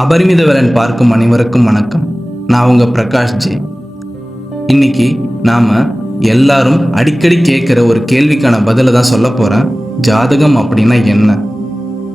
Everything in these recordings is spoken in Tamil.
அபரிமித வேலன் பார்க்கும் அனைவருக்கும் வணக்கம். நான் உங்க பிரகாஷ் ஜி. இன்னைக்கு நாம எல்லாரும் அடிக்கடி கேட்குற ஒரு கேள்விக்கான பதிலை தான் சொல்ல போறேன். ஜாதகம் அப்படின்னா என்ன?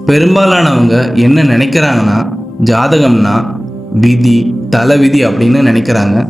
பெரும்பாலானவங்க என்ன நினைக்கிறாங்கன்னா ஜாதகம்னா விதி தலைவிதி அப்படின்னு நினைக்கிறாங்க.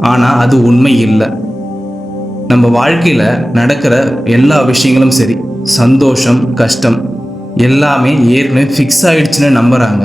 ஆனால் அது உண்மை இல்லை. நம்ம வாழ்க்கையில் நடக்கிற எல்லா விஷயங்களும் சரி. சந்தோஷம் கஷ்டம் எல்லாமே ஏற்கனவே ஃபிக்ஸ் ஆயிடுச்சுன்னு நம்புகிறாங்க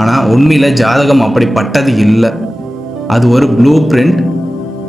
ஆனால் உண்மையில் ஜாதகம் அப்படிப்பட்டது இல்லை. அது ஒரு ப்ளூ பிரிண்ட்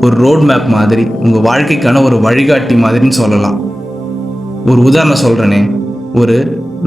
ஒரு ரோட் மேப் மாதிரி உங்கள் வாழ்க்கைக்கான ஒரு வழிகாட்டி மாதிரின்னு சொல்லலாம். ஒரு உதாரணம் சொல்கிறேனே ஒரு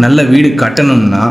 நல்ல வீடு கட்டணும்னா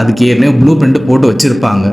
அதுக்கு ஏற்கனவே ப்ளூ பிரிண்ட் போட்டு வச்சுருப்பாங்க.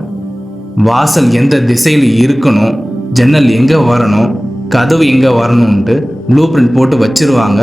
வாசல் எந்த திசையில் இருக்கணும் ஜன்னல் எங்கே வரணும் கதவு எங்கே வரணும்ன்ட்டு ப்ளூ பிரிண்ட் போட்டு வச்சுருவாங்க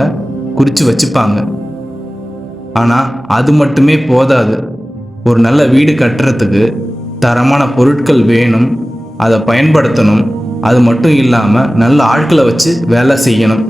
குறித்து வச்சுப்பாங்க. ஆனால் அது மட்டுமே போதாது. ஒரு நல்ல வீடு கட்டுறதுக்கு தரமான பொருட்கள் வேணும் அதை பயன்படுத்தணும். அது மட்டும் இல்லாமல் நல்ல ஆட்களை வச்சு வேலை செய்யணும்.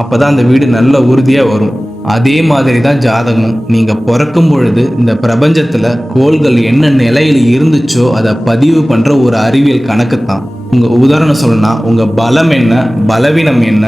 அப்போ தான் அந்த வீடு நல்ல உறுதியாக வரும். அதே மாதிரி தான் ஜாதகமும். நீங்கள் பிறக்கும் பொழுது இந்த பிரபஞ்சத்தில் கோள்கள் என்ன நிலையில் இருந்துச்சோ அதை பதிவு பண்ணுற ஒரு அறிவியல் கணக்கு தான் உங்கள் உதாரணம் சொல்லணும்னா உங்கள் பலம் என்ன பலவீனம் என்ன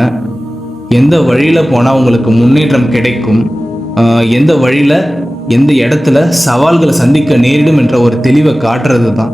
எந்த வழியில் போனால் உங்களுக்கு முன்னேற்றம் கிடைக்கும் எந்த வழியில் எந்த இடத்துல சவால்களை சந்திக்க நேரிடும் என்ற ஒரு தெளிவை காட்டுறது தான்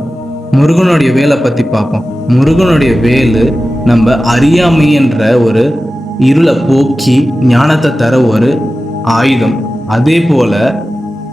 முருகனுடைய வேலை பற்றி பார்ப்போம். முருகனுடைய வேலு நம்ம அறியாமை என்ற ஒரு இருளை போக்கி ஞானத்தை தர ஒரு ஆயுதம். அதே போல்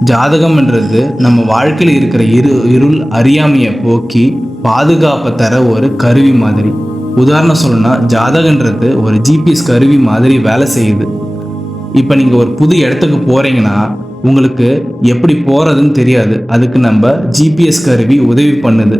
ஜாதகம்ன்றது நம்ம வாழ்க்கையில் இருக்கிற இரு இருள் அறியாமையை போக்கி பாதுகாப்பை தர ஒரு கருவி மாதிரி. உதாரணம் சொல்லணும்னா ஜாதகன்றது ஒரு ஜிபிஎஸ் கருவி மாதிரி வேலை செய்யுது. இப்போ நீங்கள் ஒரு புது இடத்துக்கு போகிறீங்கன்னா உங்களுக்கு எப்படி போகிறதுன்னு தெரியாது. அதுக்கு நம்ம ஜிபிஎஸ் கருவி உதவி பண்ணுது.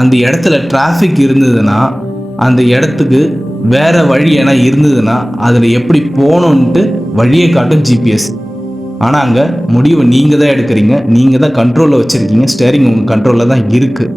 அந்த இடத்துல டிராஃபிக் இருந்ததுன்னா அந்த இடத்துக்கு வேற வழி என இருந்ததுன்னா அதில் எப்படி போகணுன்ட்டு வழியை காட்டும் ஜிபிஎஸ் ஆனால் அங்கே முடிவை நீங்கள் தான் எடுக்கிறீங்க. நீங்கள் தான் கண்ட்ரோலில் வச்சுருக்கீங்க. ஸ்டேரிங் உங்கள் கண்ட்ரோலில் தான் இருக்குது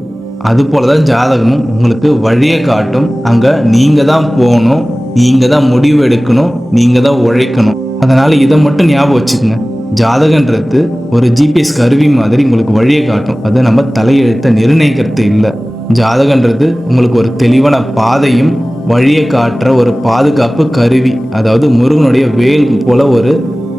அதுபோல தான் ஜாதகமும் உங்களுக்கு வழியை காட்டும். அங்கே நீங்கள் தான் போகணும். நீங்கள் தான் முடிவு எடுக்கணும். நீங்கள் தான் உழைக்கணும். அதனால் இதை மட்டும் ஞாபகம் வச்சுக்கோங்க. ஜாதகன்றது ஒரு ஜிபிஎஸ் கருவி மாதிரி உங்களுக்கு வழியை காட்டும். அது நம்ம தலையெழுத்தை நிர்ணயிக்கிறது இல்லை. ஜாதகன்றது உங்களுக்கு ஒரு தெளிவான பாதையும் வழியை காட்டுற ஒரு பாதுகாப்பு கருவி. அதாவது முருகனுடைய வேல் போல ஒரு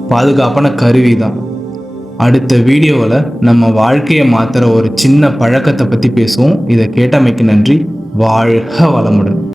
பாதுகாப்பான கருவி தான். அடுத்த வீடியோவில் நம்ம வாழ்க்கையை மாற்றுற ஒரு சின்ன பழக்கத்தை பற்றி பேசுவோம். இதை கேட்டமைக்கு நன்றி. வாழ்க வளமுடன்.